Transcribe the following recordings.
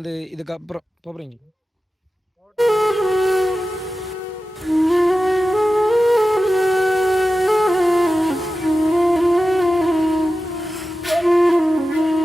வந்து இதுக்கப்புறம் போகிறீங்க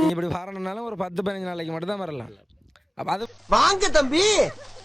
இப்படி வரணுன்னாலும் ஒரு பத்து பதினஞ்சு நாளைக்கு மட்டும் தான் வரலாம். அப்போ அது வாங்க தம்பி.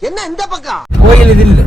என்ன இந்த பக்கம்? கோயில் இது இல்லை.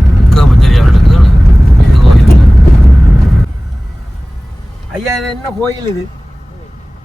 ஐயா இது என்ன கோயில் இது?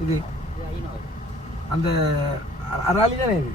இது? அந்த அ- அராலி தானே இது?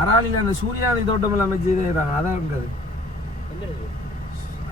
அராலியில் அந்த சூர்யாதி தோட்டம் எல்லாம் அமைச்சு அதான் இருக்காது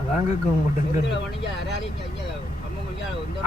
அதான் கேட்கும் உங்கள்கிட்ட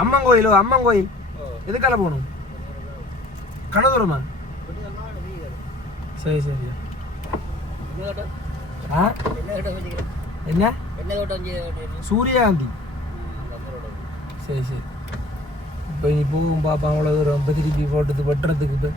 அம்மன் கோயிலோ அம்மன் கோயில் எதுக்கால போகணும்? கணதுரமா சரி சரி. என்ன? சூரியகாந்தி சரி சரி. இப்போ நீ பூவும் பாப்பா அவ்வளோ தூரம். இப்போ திருப்பி போட்டது வெட்டுறதுக்கு இப்போ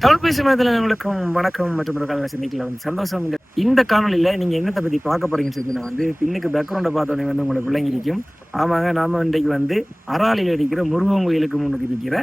தமிழ் பேசும் வணக்கம் மற்றும் ஒரு காலையில் சந்திக்கல வந்து சந்தோஷம். இந்த- இந்த காணொலியில் நீங்கள் என்னத்தை பற்றி பார்க்க போறீங்கன்னு சொல்லி நான் வந்து பின்னுக்கு பேக்ரவுண்டை பார்த்தோன்னே வந்து உங்களுக்கு விளங்கிருக்கும் ஆமாங்க நாம இன்றைக்கு வந்து அராலியில் இருக்கிற முருகன் கோயிலுக்கு முன்னுக்கு இருக்கிற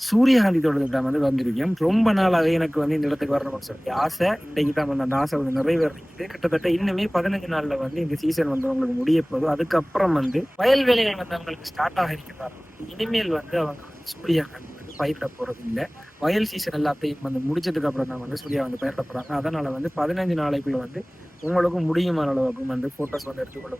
சூரியகாந்தி தோட்டத்தை வந்து வந்திருக்கேன் ரொம்ப நாளாகவே எனக்கு வந்து இந்த இடத்துக்கு வரணும்னு சொல்லி ஆசை. இன்றைக்கு தான் வந்து அந்த ஆசை வந்து நிறைவேறிக்குது கிட்டத்தட்ட இன்னுமே பதினஞ்சு நாள்ல வந்து இந்த சீசன் வந்து உங்களுக்கு முடிய போதும் அதுக்கப்புறம் வந்து வயல் வேலைகள் வந்து அவங்களுக்கு ஸ்டார்ட் ஆக இருக்கிறாங்க இனிமேல் வந்து அவங்க சூரியகாந்தி வந்து பயிரிட போறது இல்லை வயல் சீசன் எல்லாத்தையும் வந்து முடிச்சதுக்கு அப்புறம் தான் வந்து சூர்யா வந்து பயிரிட போறாங்க. அதனால வந்து பதினஞ்சு நாளைக்குள்ள வந்து உங்களுக்கும் முடியுமான அளவுக்கு வந்து போட்டோஸ் வந்து எடுத்துக்கொள்ள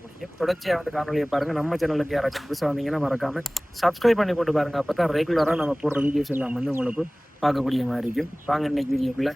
முடியும். தொடர்ச்சியா வந்து காணொலியை பாருங்க. நம்ம சேனலுக்கு யாராச்சும் புதுசாக வந்தீங்கன்னா மறக்காம சப்ஸ்கிரைப் பண்ணி போட்டு பாருங்க. அப்பதான் ரெகுலரா நம்ம போடுற வீடியோஸ் எல்லாம் வந்து உங்களுக்கு பார்க்கக்கூடிய மாதிரி இருக்கும். வாங்க இன்னைக்கு வீடியோக்குள்ள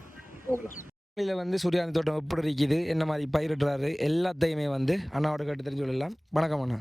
போகலாம். இதில் வந்து சூர்யாந்தி தோட்டம் எப்படி இருக்குது என்ன மாதிரி பயிரிடுறாரு எல்லாத்தையுமே வந்து அண்ணாவோட கேட்டு தெரிஞ்சு கொள்ளலாம். வணக்கம் அண்ணா.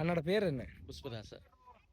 அண்ணாட பேர் என்ன? புஷ்பராசா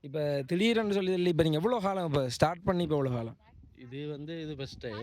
இப்போ திடீர்னு சொல்லி சொல்லி இப்போ நீங்கள் எவ்வளோ காலம் இப்போ ஸ்டார்ட் பண்ணி இப்போ எவ்வளோ காலம்? இது வந்து இது ஃபஸ்ட் டைம்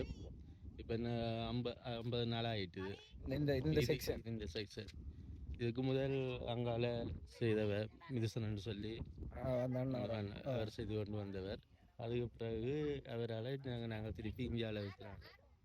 இப்போ என்ன ஐம்ப ஐம்பது நாள் ஆயிட்டுது இந்த இந்த செக்ஷன் இந்த செக்ஷன் இதுக்கு முதல் அங்கால செய்தவர் மிதுசனன்னு சொல்லி. அவர். செய்து கொண்டு வந்தவர். அதுக்கு பிறகு அவரால் நாங்கள் நாங்கள் திருப்பி இந்தியாவில் வைக்கிறாங்க.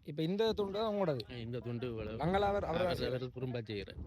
இப்போ இந்த துண்டு தான் உங்களோடது? இந்த துண்டு இவ்வளவு. அங்கே அவர் அவர் குறும்பா செய்கிறார்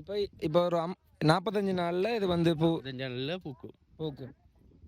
இப்போ இப்போ ஒரு நாற்பத்தஞ்சு நாளில் இது வந்து பூ நாளில் பூக்கும். பூக்கும்.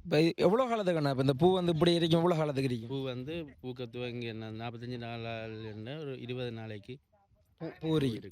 இப்போ எவ்வளோ காலத்துக்கு அண்ணா? இப்போ இந்த பூ வந்து இப்படி இருக்கும் எவ்வளோ காலத்துக்கு இருக்கும் பூ வந்து பூக்க துவங்கி என்ன நாற்பத்தஞ்சு நாள் என்ன ஒரு இருபது நாளைக்கு பூ பூ இருக்கு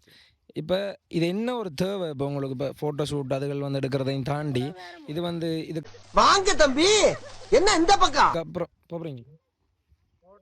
இப்போ இது என்ன ஒரு தேவை? இப்போ உங்களுக்கு இப்போ ஃபோட்டோ ஷூட் அதுகள் வந்து எடுக்கிறதையும் தாண்டி இது வந்து வாங்க தம்பி! என்ன இந்த பக்கம்? இதுக்கப்புறம் போகிறீங்க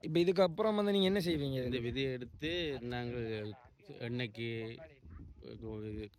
இப்போ இதுக்கப்புறம் வந்து நீங்கள் என்ன செய்வீங்க? இந்த விதையை எடுத்து நாங்கள் எண்ணெய்க்கு இது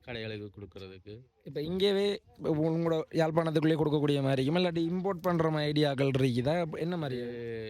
கடைகளுக்கு கொடுக்கறதுக்கு. இப்போ இங்கேவே உங்களோட யாழ்ப்பாணத்துக்குள்ளே கொடுக்கக்கூடிய மாதிரி இருக்குமா? இல்லாட்டி இம்போர்ட் பண்ணுற மாதிரி ஐடியாக்கள் இருக்குதா? என்ன மாதிரி?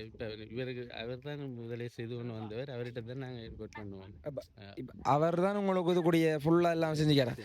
இப்போ இவருக்கு அவர் தான் முதலே செய்து கொண்டு வந்தவர். அவர்கிட்ட தான் நாங்கள் இம்போர்ட் பண்ணுவோம். இப்போ அவர் தான் உங்களுக்கு இதுக்கூடிய ஃபுல்லாக எல்லாம் செஞ்சுக்கிறேன்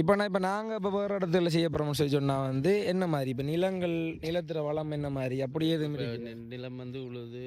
இப்போ நான் இப்போ நாங்கள் இப்போ வேறு இடத்துல செய்ய போகிறோம்னு சொல்லி சொன்னால் வந்து என்ன மாதிரி? இப்போ நிலங்கள் நிலத்திர வளம் என்ன மாதிரி? அப்படி எதுவும் நிலம் வந்து உழுது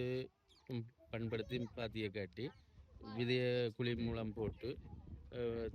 பண்படுத்தி பாத்தியை காட்டி விதையை குழி மூலம் போட்டு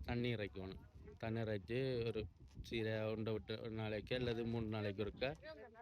தண்ணி இறைக்கணும். தண்ணி இறைச்சி ஒரு சீரை ஒன்றை விட்டு ஒரு நாளைக்கு அல்லது மூணு நாளைக்கு ஒருக்கா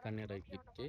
தண்ணி இறக்கிட்டு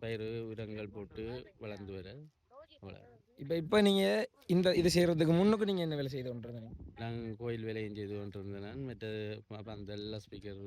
பயிர் உரங்கள் போட்டு வளர்ந்து வர அவ்வளோ இப்போ இப்போ நீங்கள் இந்த இது செய்கிறதுக்கு முன்னுக்கு நீங்கள் என்ன வேலை செய்து கொண்டிருந்தீங்க? நாங்கள் கோயில் வேலையும் செய்து கொண்டிருந்தேன் அப்ப அந்த எல்லா ஸ்பீக்கர்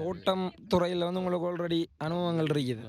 தோட்டம் துறையில் வந்து உங்களுக்கு ஆல்ரெடி அனுபவங்கள் இருக்குது.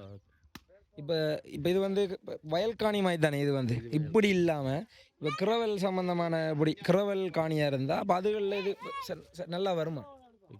இப்போ இப்போ இது வந்து இப்ப வயல் காணி மாதிரி தானே இது வந்து. இப்படி இல்லாமல் இப்போ கிரவல் சம்பந்தமான இப்படி கிரவல் காணியாக இருந்தால் அப்போ அதுகளில் இது ச- ச- நல்லா வருமா?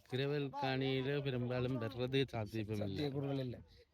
கிரவல் காணியில் பெரும்பாலும் வர்றது சாத்தியம் இல்லை.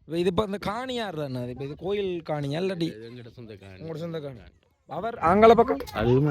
இப்போ இது இப்போ இந்த காணி யார் தானே? இப்போ இது கோயில் காணியா இல்லாட்டி இது எங்கட சொந்த காணி. உங்களோட சொந்த காணி? அவர் ஆங்கள பக்கம்? அதுவும்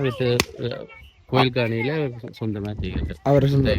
கோயில் காணியில சொந்தமாக அவர் சொந்த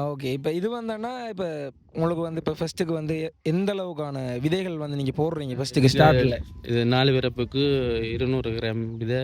ஓகே இப்போ இது வந்தோன்னா இப்போ உங்களுக்கு வந்து இப்போ ஃபர்ஸ்ட்டுக்கு வந்து எந்த அளவுக்கான விதைகள் வந்து நீங்கள் போடுறீங்க ஃபர்ஸ்ட்டுக்கு ஸ்டார்ட்டில் இது நாலு பிறப்புக்கு இருநூறு கிராம் விதை.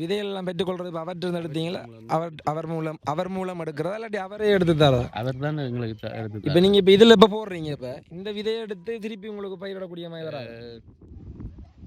விதைகள் எல்லாம் பெற்றுக்கொள்றது இப்போ அவர்கிட்ட இருந்து எடுத்தீங்களா? அவர் அவர் மூலம் அவர் மூலம் எடுக்கிறதா இல்லாட்டி அவரே எடுத்து தரதா? அவர் தான் எங்களுக்கு எடுத்து இப்போ நீங்கள் இப்போ இதில் இப்போ போடுறீங்க இப்போ இந்த விதையை எடுத்து திருப்பி உங்களுக்கு பயிரிடக்கூடிய மாதிரி வராது.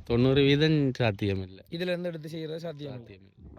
தொண்ணூறு வீதம் சாத்தியம் இல்லை இதுல இருந்து எடுத்து செய்யறது சாத்தியம்.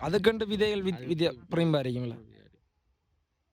அதுக்கண்டு விதைகள் வித்யா பிரிம்பா இருக்குங்களா?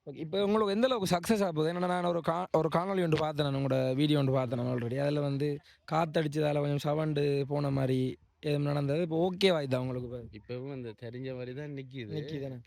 ஓகே இப்போ உங்களுக்கு எந்த அளவுக்கு சக்ஸஸ் ஆகுது ஏன்னா நான் ஒரு கா ஒரு காணொலி ஒன்று பார்த்தேன் நான் உங்களோட வீடியோ ஒன்று பார்த்தேன் ஆல்ரெடி அதில் வந்து காத்தடிச்சதால கொஞ்சம் சவண்டு போன மாதிரி எதுவும் நடந்தது. இப்போ ஓகேவா இது அவங்களுக்கு இப்போ? இப்பவும் அந்த தெரிஞ்ச மாதிரி தான் நிக்குது. நிக்கி தானே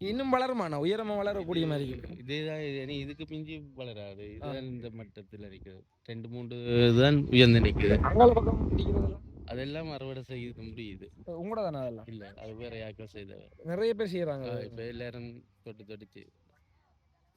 இன்னும் வளருமாண்ணா உயரமா வளரக்கூடிய மாதிரி இது. இனி இதுக்கு பிஞ்சி வளராது. இதுதான் இந்த மட்டத்தில் இருக்குது ரெண்டு மூன்று தான் உயர்ந்து பிடிக்கிறதெல்லாம் அதெல்லாம் அறுவடை செய்ய முடியுது. உங்களோட தானே அதெல்லாம்? இல்ல அது வேற யாருக்கும் செய்த நிறைய பேர் செய்யறாங்க இப்ப எல்லாரும் தொட்டு தொட்டுச்சு.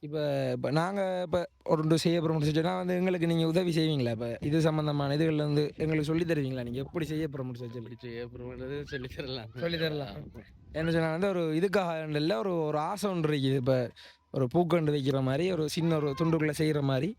இப்போ இப்போ நாங்கள் இப்போ ஒரு ரெண்டு செய்ய போகிறோம் சொன்னா வந்து எங்களுக்கு நீங்கள் உதவி செய்வீங்களா? இப்போ இது சம்மந்தமான இதுகளில் வந்து எங்களுக்கு சொல்லி தருவீங்களா நீங்கள் எப்படி செய்ய போகிறோம் சொல்லி அப்படி செய்ய அப்புறமேட்டு சொல்லி தரலாம். சொல்லி தரலாம். என்ன சொன்னால் வந்து ஒரு இதுக்காக இல்லை ஒரு ஒரு ஆசை ஒன்று இருக்குது. இப்போ ஒரு பூக்கண்டு வைக்கிற மாதிரி ஒரு சின்ன ஒரு துண்டுக்குள்ளே செய்கிற மாதிரி.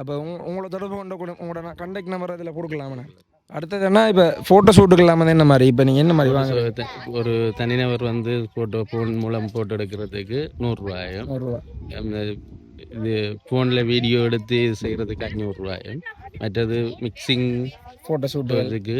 அப்போ உங்க உங்களை தொடர்பு கொண்ட கூட உங்களோட நான் கண்டக்ட் நம்பர் அதில் கொடுக்கலாமண்ணா. அடுத்தது என்ன? இப்போ ஃபோட்டோ ஷூட்டுக்கெல்லாம் வந்து என்ன மாதிரி? இப்போ நீங்கள் என்ன மாதிரி வாங்க ஒரு தனிநபர் வந்து போட்டோ ஃபோன் மூலம் போட்டோ எடுக்கிறதுக்கு நூறுரூவாயும் இது ஃபோனில் வீடியோ எடுத்து செய்கிறதுக்கு ஐநூறுரூவாயும் மற்றது மிக்சிங் ஃபோட்டோ ஷூட்டு அதுக்கு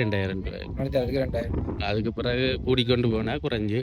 ரெண்டாயிரம் ரூபாய். மணித்தாளத்துக்கு ரெண்டாயிரம். அதுக்கு பிறகு கூடிக்கொண்டு போனால் குறைஞ்சு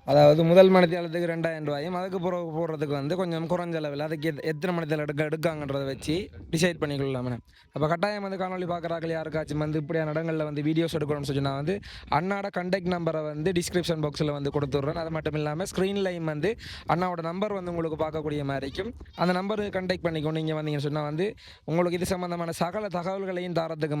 அதாவது முதல் மணித்தாளத்துக்கு ரெண்டாயிரம் ரூபாயும் அதுக்கு பிறகு போடுறதுக்கு வந்து கொஞ்சம் குறைஞ்ச அளவில் அதுக்கு எத்தனை மனத்தியால் எடுக்க எடுக்காங்கன்றதை வச்சு டிசைட் பண்ணிக்கொள்ளலாமே அப்போ கட்டாயம் வந்து காணொலி பார்க்குறாக்கள் யாருக்காச்சும் வந்து இப்படியான இடங்களில் வந்து வீடியோஸ் எடுக்கணும்னு சொன்னால் வந்து அண்ணாட கண்டெக்ட் நம்பரை வந்து டிஸ்கிரிப்ஷன் பாக்ஸில் வந்து கொடுத்துட்றேன். அது மட்டும் இல்லாமல் ஸ்க்ரீன்லையும் வந்து அண்ணாவோட நம்பர் வந்து உங்களுக்கு பார்க்கக்கூடிய மாதிரி இருக்கும். அந்த நம்பரு கண்டெக்ட் பண்ணிக்கொண்டு நீங்கள் வந்தீங்கன்னு சொன்னால் வந்து உங்களுக்கு இது சம்மந்தமான சகல தகவல்களையும் தரத்துக்கு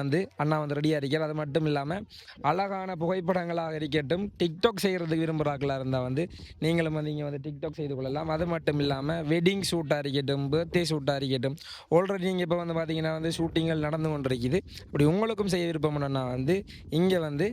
வந்து அண்ணா வந்து ரெடியாக இருக்கிறார் அது மட்டும் இல்லாமல் அழகான புகைப்படங்களாக இருக்கட்டும் டிக்டாக் செய்கிறதுக்கு விரும்புகிறாக்களாக இருந்தால் வந்து நீங்களும் வந்து இங்கே வந்து டிக்டாக் செய்து கொள்ளலாம். அது மட்டும் இல்லாமல் வெட்டிங் ஷூட்டாக இருக்கட்டும் பர்த்டே ஷூட்டாக இருக்கட்டும் ஆல்ரெடி நீங்கள் இப்போ வந்து பார்த்தீங்கன்னா வந்து ஷூட்டிங்கள் நடந்து கொண்டிருக்குது. அப்படி உங்களுக்கும் செய்ய விருப்பம்னா வந்து இங்கே வந்து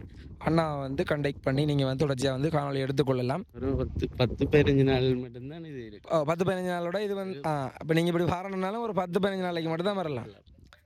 அண்ணாவை வந்து கண்டெக்ட் பண்ணி நீங்கள் வந்து தொடர்ச்சியாக வந்து காணொலி எடுத்துக்கொள்ளலாம் ஒரு பத்து பத்து பதினஞ்சு நாள் மட்டும்தான் இது ஓ பத்து பதினஞ்சு நாளோட இது வந்து ஆ அப்போ நீங்கள் இப்படி வரணுன்னாலும் ஒரு பத்து பதினஞ்சு நாளைக்கு மட்டும் தான் வரலாம்.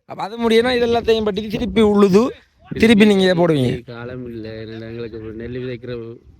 அப்போ அது முடியும்னா இது எல்லாத்தையும் பட்டி திருப்பி உழுது திருப்பி நீங்கள் போடுவீங்க. காலம் இல்லை எங்களுக்கு நெல் விதைக்கிற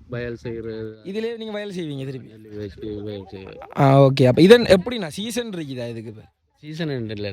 வயல் செய்கிறது இதிலே நீங்கள் வயல் செய்வீங்க திருப்பி. வயல் செய்கிறது ஆ ஓகே. அப்போ இதன் எப்படிண்ணா? சீசன் இருக்குதா இதுக்கு இப்போ? சீசன் இல்லை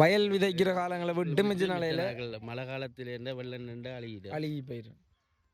வயல் விதைக்கிற காலங்களை விட்டு மிச்ச நாளையில் மழை காலத்தில் இருந்தால் வெள்ளம் நின்று அழுகிடு அழுகி போயிடும்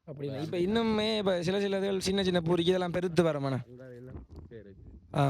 அப்படின்னா இப்போ இன்னுமே இப்போ சில சில இதுகள் சின்ன சின்ன பூரிக்கு இதெல்லாம் பெருத்து வரமாண்ணா. ஆ.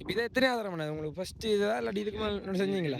இப்போ இதை எத்தனை தரமாண்ணா உங்களுக்கு ஃபஸ்ட்டு இதா இல்லாட்டி இதுக்கு மேலே செஞ்சீங்களா.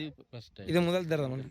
இது முதல் தரமாண்ணா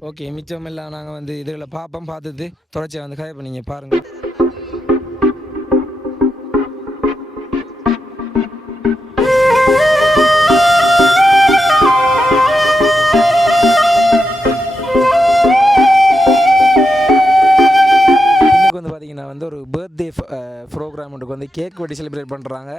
ஓகே மிச்சம் எல்லாம் நாங்கள் வந்து இதில் பார்ப்போம் பார்த்துட்டு தொடர்ச்சியாக வந்து கதை பண்ணீங்க பாருங்கள் ப்ரோக்ராம் வந்து கேக் வெட்டி செலிப்ரேட் பண்ணுறாங்க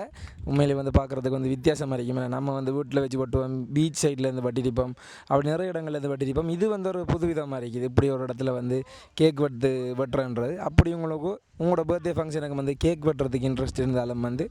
உண்மையிலே வந்து பார்க்குறதுக்கு வந்து வித்தியாசமாக இருக்கும் நம்ம வந்து வீட்டில் வச்சு வெட்டுவோம் பீச் சைடில் இருந்து வட்டிருப்போம் அப்படி நிறைய இடங்களில் இருந்து வட்டிருப்போம் இது வந்து ஒரு புதுவிதமாக இருக்குது இப்படி ஒரு இடத்துல வந்து கேக் வெட்டு வெட்டுறன்றது. அப்படி உங்களுக்கு உங்களோட பர்த்டே ஃபங்க்ஷனுக்கு வந்து கேக் வெட்டுறதுக்கு இன்ட்ரெஸ்ட் இருந்தாலும் வந்து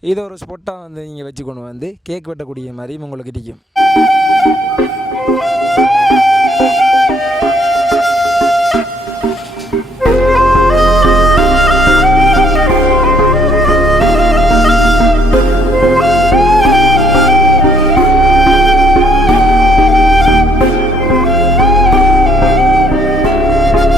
இதை ஒரு ஸ்பொட்டாக வந்து நீங்கள் வச்சு கொண்டு வந்து கேக் வெட்டக்கூடிய மாதிரி உங்களுக்கு இருக்கும்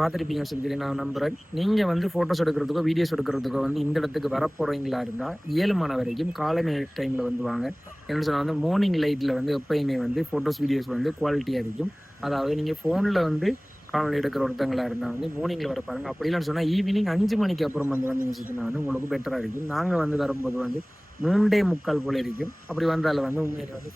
பார்த்துருப்பீங்கன்னு சொல்லி நான் நம்புறேன். நீங்கள் வந்து ஃபோட்டோஸ் எடுக்கிறதுக்கோ வீடியோஸ் எடுக்கிறதுக்கோ வந்து இந்த இடத்துக்கு வரப்போகிறீங்களா இருந்தால் ஏழு மணி வரைக்கும் காலை டைமில் வந்து வாங்க. என்ன சொன்னால் வந்து மார்னிங் லைட்டில் வந்து எப்பயுமே வந்து ஃபோட்டோஸ் வீடியோஸ் வந்து குவாலிட்டியாக இருக்கும் அதாவது நீங்கள் ஃபோனில் வந்து காணொலி எடுக்கிற ஒருத்தங்களா இருந்தால் வந்து மார்னிங்கில் வர பாருங்க. அப்படிலாம் சொன்னால் ஈவினிங் அஞ்சு மணிக்கு அப்புறம் வந்து வந்தீங்க சொன்னால் வந்து உங்களுக்கு பெட்டராக இருக்கும். நாங்கள் வந்து வரும்போது வந்து மூன்றே முக்கால் போல இருக்கும். அப்படி வந்தாலும் வந்து உண்மையில வந்து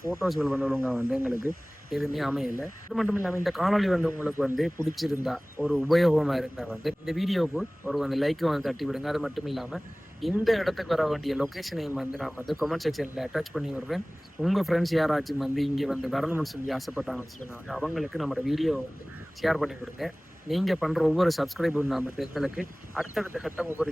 ஃபோட்டோஸ்கள் வந்து ஒழுங்காக வந்து எங்களுக்கு எதுவுமே அமையலை. அது மட்டும் இல்லாமல் இந்த காணொளி வந்து உங்களுக்கு வந்து பிடிச்சிருந்தா ஒரு உபயோகமாக இருந்தால் வந்து இந்த வீடியோவுக்கு ஒரு வந்து லைக்கும் வந்து தட்டி விடுங்க. அது மட்டும் இல்லாமல் இந்த இடத்துக்கு வர வேண்டிய லொக்கேஷனையும் வந்து நான் வந்து கமெண்ட் செக்ஷனில் அட்டாச் பண்ணி விடுறேன். உங்கள் ஃப்ரெண்ட்ஸ் யாராச்சும் வந்து இங்கே வந்து வரணும்னு சொல்லி ஆசைப்பட்டாங்கன்னு சொன்னாங்க அவங்களுக்கு நம்மளோட வீடியோ வந்து ஷேர் பண்ணி கொடுங்க. நீங்கள் பண்ணுற ஒவ்வொரு சப்ஸ்கிரைபும் நான் எங்களுக்கு அடுத்தடுத்த கட்டம் ஒவ்வொரு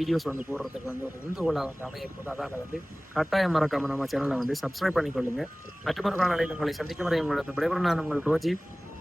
வீடியோஸ் வந்து போடுறதுக்கு வந்து ஒரு உந்துகோலாக வந்து அமைய போது அதால் வந்து கட்டாயம் மறக்காம நம்ம சேனலை வந்து சப்ஸ்கிரைப் பண்ணிக்கொள்ளுங்க. மற்றொரு காணொலியில் உங்களை சந்திக்கும் வரை உங்களது விடைபெறும் நான் உங்கள் ரோஜி.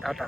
டாட்டா